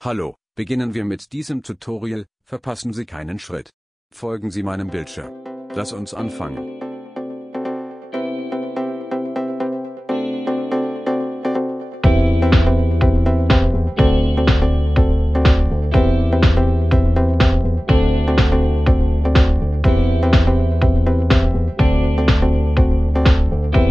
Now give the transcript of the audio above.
Hallo, beginnen wir mit diesem Tutorial, verpassen Sie keinen Schritt. Folgen Sie meinem Bildschirm. Lass uns anfangen.